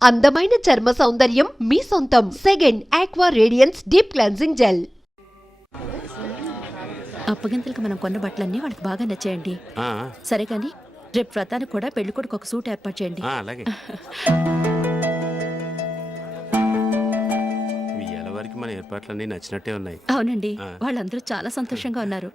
అందమైన చర్మ సౌందర్యం మీ సొంతం. Second aqua radiance deep cleansing gel అప్పగింతలకు మనం కొన్న బట్టలన్నీ వాళ్ళకి బాగా నచ్చాయండి. సరే కానీ రేపు వ్రతానికి కూడా పెళ్ళి కొడుకు ఒక సూట్ ఏర్పాటు చేయండి. ఆ, అలాగే. ఇవాళ వరకు మన ఏర్పాట్లన్నీ నచ్చినట్టే ఉన్నాయి. అవునండి. వాళ్ళందరూ చాలా సంతోషంగా ఉన్నారు.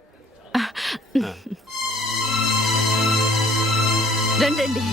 రండి.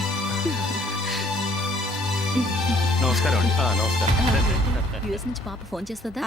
నమస్కారం అండి. నమస్కారం. యుఎస్ నుంచి పాప ఫోన్ చేస్తుందా?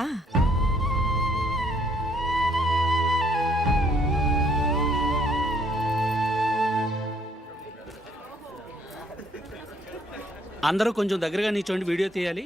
అందరూ కొంచెం దగ్గరగా నిల్చోండి వీడియో తీయాలి.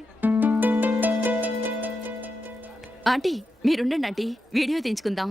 ఆంటీ మీరుండండి ఆంటీ. వీడియో తీయించుకుందాం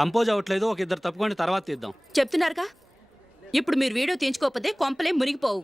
కంపోజ్ అవ్వట్లేదు ఒక ఇద్దరు తప్పుకోండి తర్వాత తీద్దాం. చెప్తున్నారుగా? ఇప్పుడు మీరు వీడియో తీయించుకోకపోతే కొంపలే మునిగిపోవు.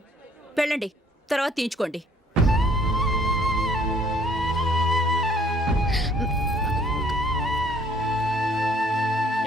వెళ్ళండి తర్వాత తీయించుకోండి.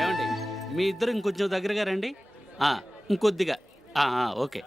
ఏమండి మీ ఇద్దరు ఇంకొంచెం దగ్గరగా రండి. ఆ, ఇంకొద్దిగా. ఆ, ఆ, ఓకే.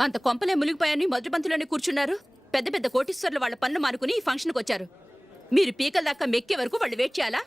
అంత కొంపలే మునిగిపోయాని మొదటి బంతిలోనే కూర్చున్నారు. పెద్ద పెద్ద కోటీశ్వర్లు వాళ్ళ పన్ను మానుకుని ఈ ఫంక్షన్కి వచ్చారు. మీరు పీకల దాకా మెక్కే వరకు వాళ్ళు వెయిట్ చేయాలా?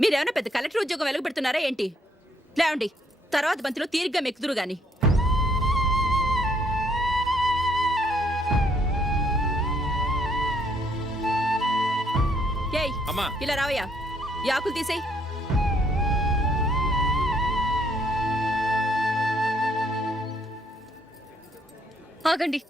మీరేమైనా పెద్ద కలెక్టర్ ఉద్యోగం వెలగబెడుతున్నారా ఏంటి? లేవండి తర్వాత బంతిలో తీరిగ్గా మెక్కుదురు గాని. ఏయ్ అమ్మా. ఇలా రావయ్యా. యాకులు తీసేయ్. ఆగండి.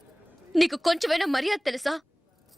నీకు కొంచెమైనా మర్యాద తెలుసా?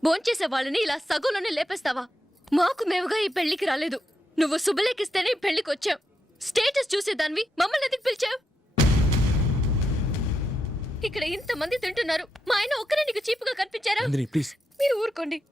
భోంచేసే వాళ్ళని ఇలా సగంలోనే లేపేస్తావా? మాకు మేముగా ఈ పెళ్ళికి రాలేదు. నువ్వు శుభలేఖిస్తేనే పెళ్ళికి వచ్చావు. స్టేటస్ చూసేదానివి మమ్మల్ని ఎందుకు పిలిచావు? ఇక్కడ ఇంతమంది తింటున్నారు. మా ఆయన ఒక్కరే నీకు చీపుగా కనిపించారా? మీరు ఊరుకోండి.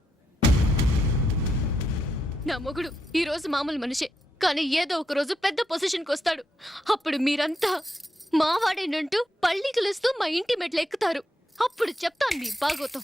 నా మొగుడు ఈ రోజు మామూలు మనిషే కానీ ఏదో ఒక రోజు పెద్ద పొజిషన్కి వస్తాడు. అప్పుడు మీరంతా మావాడేనంటూ పళ్ళి కలుస్తూ మా ఇంటి మెట్లు ఎక్కుతారు. అప్పుడు చెప్తాను మీ బాగోతం.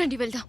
రండి వెళ్దాం.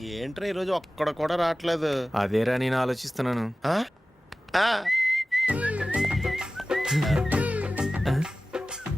ఏంట్రా ఈరోజు ఒక్కడ కూడా రావట్లేదు? అదేరా నేను ఆలోచిస్తున్నాను. ఆ? ఆ.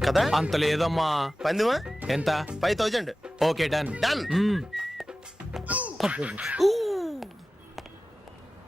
కదా? అంత లేదమ్మా. పందిమా? ఎంత? Five thousand. Okay done. Done.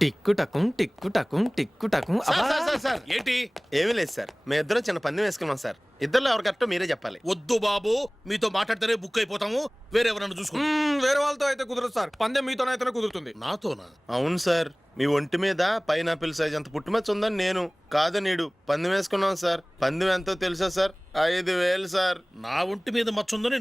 టిక్కు టకుం టిక్కు టకుం టిక్కు టకుం. సార్. Sir sir sir. ఏంటి? ఏమీ లేదు సార్. మేము ఇద్దరం చిన్న పందెం వేసుకున్నాం సార్. ఇద్దరు ఎవరు కరెక్టో మీరే చెప్పాలి. వద్దు బాబు మీతో మాట్లాడితేనే బుక్ అయిపోతాము. వేరెవరన్నా చూసుకోండి. మ్మ్, వేరే వాళ్ళతో అయితే కుదరదు సార్. పందెం మీతోనైతేనే కుదురుతుంది. నాతోనా? అవును సార్. మీ ఒంటి మీద పైనాపిల్ సైజ్ అంత పుట్టుమచ్చ ఉందని నేను కాదు నీడు పందెం వేసుకున్నాం సార్. పందెం ఎంతో తెలుసా సార్? ఐదు వేలు సార్. నా ఒంటి మీద మచ్చ ఉందని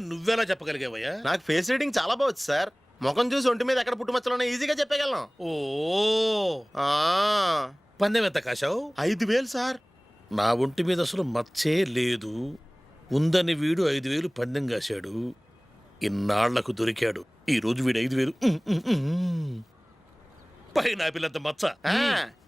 నువ్వెలా చెప్పగలిగావయ్యా? నాకు ఫేస్ రీడింగ్ చాలా బాగుంది సార్. ముఖం చూసి ఒంటి మీద ఎక్కడ పుట్టుమచ్చలో ఈజీగా చెప్పగలం ఓ. ఆ, పందెం ఎంత కాశావు? ఐదు వేలు సార్. నా ఒంటి మీద అసలు మచ్చే లేదు. ఉందని వీడు ఐదు వేలు పందెం కాశాడు. ఇన్నాళ్ళకు దొరికాడు. ఈ రోజు వీడు ఐదు వేలు. పైన పిల్లంత మచ్చ.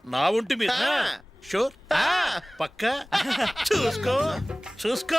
నా ఒంటి మీద. షూర్. ఆ. పక్క. చూసుకో చూసుకో.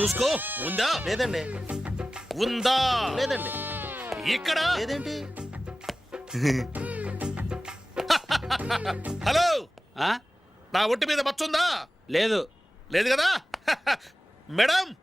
చూసుకో. ఉందా? లేదండి. ఉందా? లేదండి. ఇక్కడ? లేదేంటి? హలో. ఆ? నా ఒంటి మీద మచ్చ ఉందా లేదు. లేదు కదా? మేడం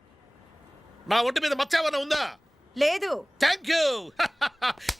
నా ఒంటి మీద మచ్చ ఏమైనా ఉందా? లేదు. థ్యాంక్ యూ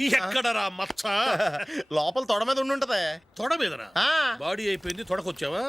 ఎక్కడరా మచ్చ? లోపల తొడ మీద ఉండి ఉంటది తొడ మీదనా? ఆ. బాడీ అయిపోయింది తొడకొచ్చావా?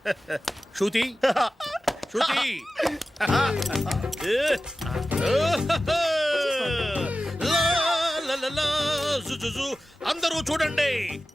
శృతి. శృతి. ఏ. లా, లా, లా, లా, జు, జు, జు. అందరూ చూడండి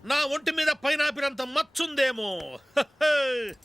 నా ఒంటి మీద పైనాపినంత మచ్చుందేమో.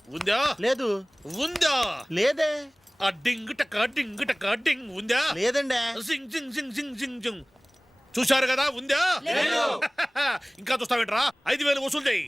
ఉందా? లేదు. ఉందా? లేదే. ఆ డింగ్ టక డింగ్ టక డింగ్ ఉందా? లేదండి. సింగ్ సింగ్ సింగ్ సింగ్ సింగ్ సింగ్ చూశారు కదా ఉందా? ఇంకా చూస్తావేంట్రా? ఐదు వేలు వసూలు చేయి.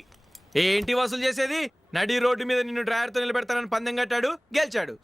ఏంటి వసూలు చేసేది? నడి రోడ్డు మీద నిన్ను డ్రైవర్తో నిలబెడతానని పందెం కట్టాడు గెలిచాడు.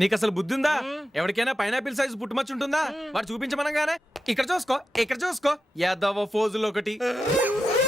నీకు అసలు బుద్ధి ఉందా ఎవరికైనా పైనాపిల్ సైజ్ పుట్టుమచ్చు ఉంటుందా? వాడు చూపించమనగానే. ఇక్కడ చూసుకో ఇక్కడ చూసుకో. యాదవ ఫోజులు ఒకటి.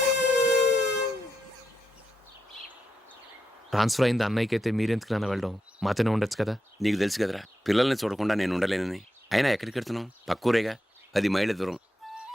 ట్రాన్స్ఫర్ అయింది అన్నయ్యకి అయితే మీరెందుకు నాన్న వెళ్ళడం? మాతోనే ఉండొచ్చు కదా? నీకు తెలుసు కదరా పిల్లల్ని చూడకుండా నేను ఉండలేనని. అయినా ఎక్కడికి వెళ్తున్నావు? పక్కూరేగా? పది మైళ్ళ దూరం.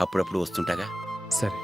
అప్పుడప్పుడు వస్తుంటాగా? సరే.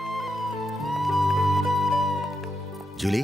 జూలీ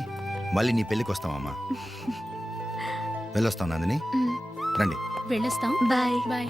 మళ్ళీ నీ పెళ్ళికి వస్తామమ్మా వెళ్ళొస్తాం నందిని? రండి. వెళ్ళొస్తాం. బాయ్. బాయ్.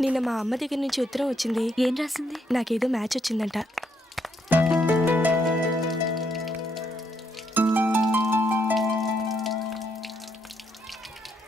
నిన్న మా అమ్మ దగ్గర నుంచి ఉత్తరం వచ్చింది. ఏం రాసింది? నాకేదో మ్యాచ్ వచ్చిందంట.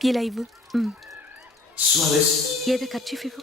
ఇలా ఇవ్వు. ఏదో ఖర్చు ఇవ్వు.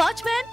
వాచ్మ్యాన్!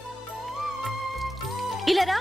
ఇలా రా.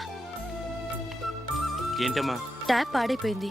ఏంటమ్మా? ట్యాప్ పాడైపోయింది.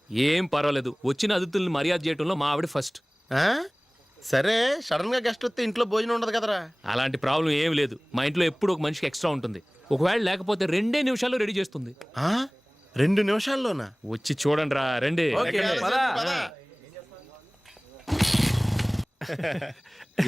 ఏం పర్వాలేదు. వచ్చిన అతిథుల్ని మర్యాద చేయడంలో మా ఆవిడ ఫస్ట్ ఆ? సరే సడన్గా గెస్ట్ వస్తే ఇంట్లో భోజనం ఉండదు కదరా. అలాంటి ప్రాబ్లం ఏం లేదు. మా ఇంట్లో ఎప్పుడు ఒక మనిషికి ఎక్స్ట్రా ఉంటుంది. ఒకవేళ లేకపోతే రెండే నిమిషాల్లో రెడీ చేస్తుంది. ఆ? రెండు నిమిషాల్లోనా? వచ్చి చూడండి రా రండి.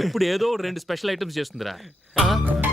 ఇప్పుడు ఏదో రెండు స్పెషల్ ఐటమ్స్ చేస్తుందిరా. ఆ?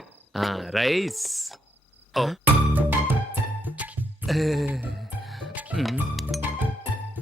ఆ, రైస్. ఓ.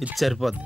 ఇది సరిపోద్ది?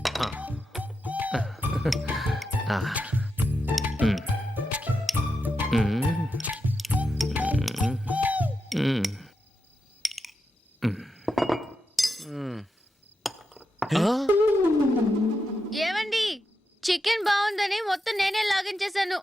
ఏమండి? చికెన్ బాగుందని మొత్తం నేనే లాగించేశాను.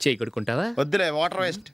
చేయి కొడుకుంటావా? వద్దులే వాటర్ వేస్ట్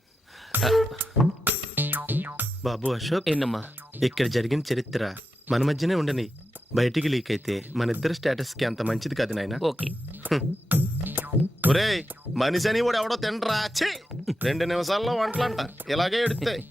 బాబు అశోక్ ఏంటమ్మా ఇక్కడ జరిగిన చరిత్ర మన మధ్యనే ఉండని. బయటికి లీక్ అయితే మన ఇద్దరు స్టేటస్కి అంత మంచిది కాదు నాయన. ఓకే. ఒరే మనిషి అని కూడా ఎవడో తినరా? ఛీ! రెండు నిమిషాల్లో వంటలంట. ఇలాగే ఎడుతాయి.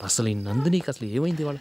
అసలు ఈ నందినికి అసలు ఏమైంది వాళ్ళ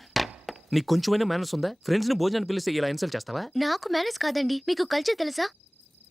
నీకు కొంచెమైనా మేనస్ ఉందా? ఫ్రెండ్స్ని భోజనాన్ని పిలిస్తే ఇలా ఇన్సల్ట్ చేస్తావా? నాకు మేనేజ్ కాదండి. మీకు కల్చర్ తెలుసా?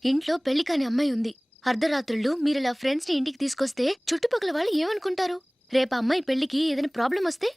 ఇంట్లో పెళ్ళి కాని అమ్మాయి ఉంది. అర్ధరాత్రులు మీరు ఇలా ఫ్రెండ్స్ని ఇంటికి తీసుకొస్తే చుట్టుపక్కల వాళ్ళు ఏమనుకుంటారు? రేపు ఆ అమ్మాయి పెళ్ళికి ఏదైనా ప్రాబ్లం వస్తే?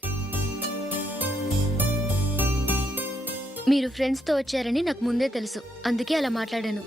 మీరు ఫ్రెండ్స్తో వచ్చారని నాకు ముందే తెలుసు. అందుకే అలా మాట్లాడాను.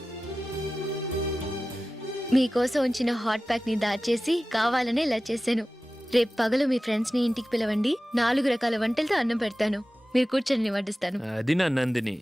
మీకోసం ఉంచిన హాట్ ప్యాక్ని దాచేసి కావాలనే ఇలా చేశాను. రేపు పగలు మీ ఫ్రెండ్స్ని ఇంటికి పిలవండి. నాలుగు రకాల వంటలతో అన్నం పెడతాను. మీరు కూర్చొని వడ్డిస్తాను అది నా నందిని.